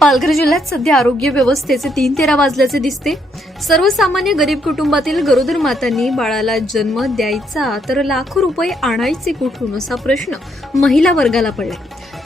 पालघर जिल्ह्यात सध्या आरोग्य व्यवस्थेचे तीन तेरा वाजल्याचे दिसते. सर्वसामान्य गरीब कुटुंबातील गरोदर मातांनी बाळाला जन्म द्यायचा तर लाखो रुपये आणायचे कुठून असा प्रश्न महिला वर्गाला पडला.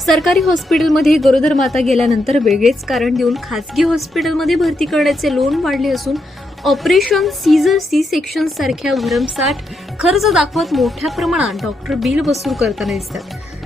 सरकारी हॉस्पिटलमध्ये गरोदर माता गेल्यानंतर वेगळेच कारण देऊन खासगी हॉस्पिटलमध्ये भरती करण्याचे लोन वाढले असून ऑपरेशन सीझर सी सेक्शन सारख्या भरमसाठ खर्च दाखवत मोठ्या प्रमाणात डॉक्टर बिल वसूल करताना दिसतात.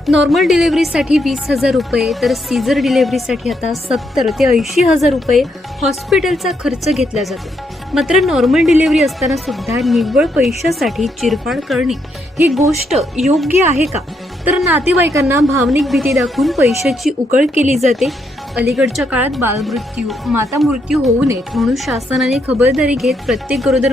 नॉर्मल डिलिव्हरीसाठी वीस हजार रुपये तर सीझर डिलिव्हरीसाठी आता सत्तर ते ऐंशी हजार रुपये हॉस्पिटलचा खर्च घेतला जातो. मात्र नॉर्मल डिलिव्हरी असताना सुद्धा निव्वळ पैशासाठी चिरफाड करणे ही गोष्ट योग्य आहे का? तर नातेवाईकांना भावनिक भीती दाखवून पैशाची उकळ केली जाते. अलीकडच्या काळात बालमृत्यू माता मृत्यू होऊ नयेत म्हणून शासनाने खबरदारी घेत प्रत्येक गरोदर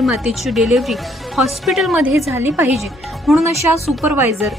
मातेची डिलिव्हरी हॉस्पिटलमध्ये झाली पाहिजे म्हणून अशा सुपरवायझर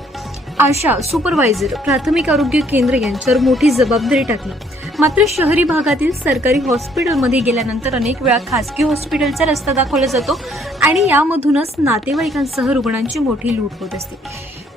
आशा सुपरवायझर प्राथमिक आरोग्य केंद्र यांच्यावर मोठी जबाबदारी टाकली. मात्र शहरी भागातील सरकारी हॉस्पिटलमध्ये गेल्यानंतर अनेक वेळा खासगी हॉस्पिटलचा रस्ता दाखवला जातो आणि यामधूनच नातेवाईकांसह रुग्णांची मोठी लूट होत असते.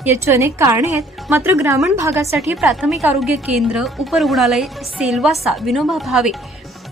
याची अनेक कारणे आहेत. मात्र ग्रामीण भागासाठी प्राथमिक आरोग्य केंद्र उपरुग्णालय सेलवासा विनोबा भावे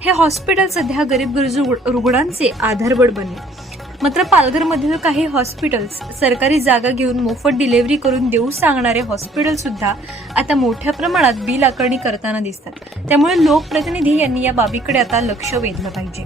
हे हॉस्पिटल सध्या गरीब गरजू रुग्णांचे आधारबळ बनले. मात्र पालघरमधील काही हॉस्पिटल्स सरकारी जागा घेऊन मोफत डिलिव्हरी करून देऊ सांगणारे हॉस्पिटल सुद्धा आता मोठ्या प्रमाणात बिल आकारणी करताना दिसतात. त्यामुळे लोकप्रतिनिधी यांनी या बाबीकडे आता लक्ष वेधलं पाहिजे.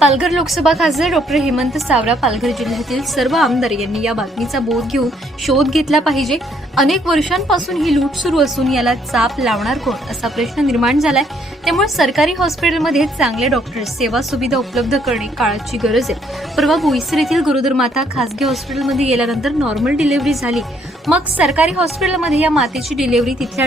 पालघर लोकसभा खासदार डॉक्टर हेमंत सावरा पालघर जिल्ह्यातील सर्व आमदार यांनी या बातमीचा बोध घेऊन शोध घेतला पाहिजे. अनेक वर्षांपासून ही लूट सुरू असून याला चाप लावणार कोण असा प्रश्न निर्माण झालाय. त्यामुळे सरकारी हॉस्पिटलमध्ये चांगले डॉक्टर्स सेवा सुविधा उपलब्ध करणे काळाची गरज आहे. परवा बोईसर येथील गरोदर माता खासगी हॉस्पिटलमध्ये गेल्यानंतर नॉर्मल डिलिव्हरी झाली. मग सरकारी हॉस्पिटलमध्ये या मातेची डिलिव्हरी तिथल्या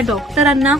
डॉक्टरांना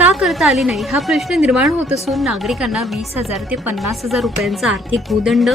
का करता आली नाही? हा प्रश्न निर्माण होत असून नागरिकांना वीस हजार ते पन्नास हजार रुपयांचा आर्थिक भूदंड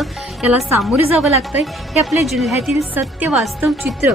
याला सामोरे जावं लागतंय. हे आपल्या जिल्ह्यातील सत्य वास्तव चित्र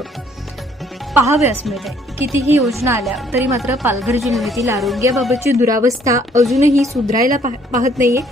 पाहाव्यास मिळत आहे कितीही योजना आल्या तरी मात्र पालघर जिल्ह्यातील आरोग्याबाबतची दुरावस्था अजूनही सुधारायला पाह- पाहत नाहीये.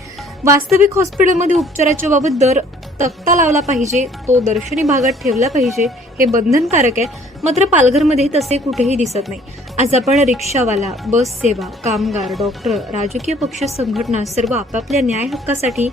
वास्तविक हॉस्पिटलमध्ये उपचाराच्या बाबत दर तक्ता लावला पाहिजे तो दर्शनी भागात ठेवला पाहिजे हे बंधनकारक आहे. मात्र पालघरमध्ये तसे कुठेही दिसत नाही. आज आपण रिक्षावाला बस सेवा कामगार डॉक्टर राजकीय पक्ष संघटना सर्व आपापल्या न्याय हक्कासाठी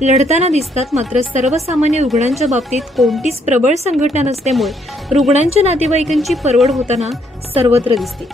लढताना दिसतात. मात्र सर्वसामान्य रुग्णांच्या बाबतीत कोणतीच प्रबळ संघटना नसल्यामुळे रुग्णांच्या नातेवाईकांची परवड होताना सर्वत्र दिसते.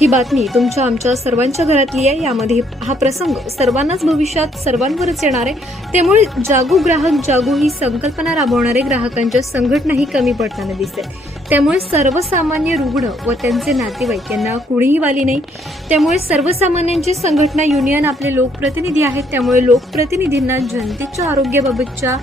ही बातमी तुमच्या आमच्या सर्वांच्या घरातली आहे. यामध्ये हा प्रसंग सर्वांनाच भविष्यात सर्वांवरच येणार आहे. त्यामुळे जागू ग्राहक जागू ही संकल्पना राबवणारे ग्राहकांच्या संघटनाही कमी पडताना दिसते त्यामुळे सर्वसामान्य रुग्ण व त्यांचे नातेवाईक यांना कुणीही वाली नाही. त्यामुळे सर्वसामान्यांची संघटना युनियन आपले लोकप्रतिनिधी आहेत. त्यामुळे लोकप्रतिनिधींना जनतेच्या आरोग्याबाबतच्या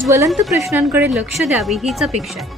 ज्वलंत प्रश्नांकडे लक्ष द्यावे हीच अपेक्षा आहे.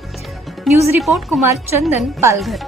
News report Kumar Chandan Palghar.